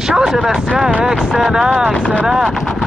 Bonjour Sébastien, excellent, excellent.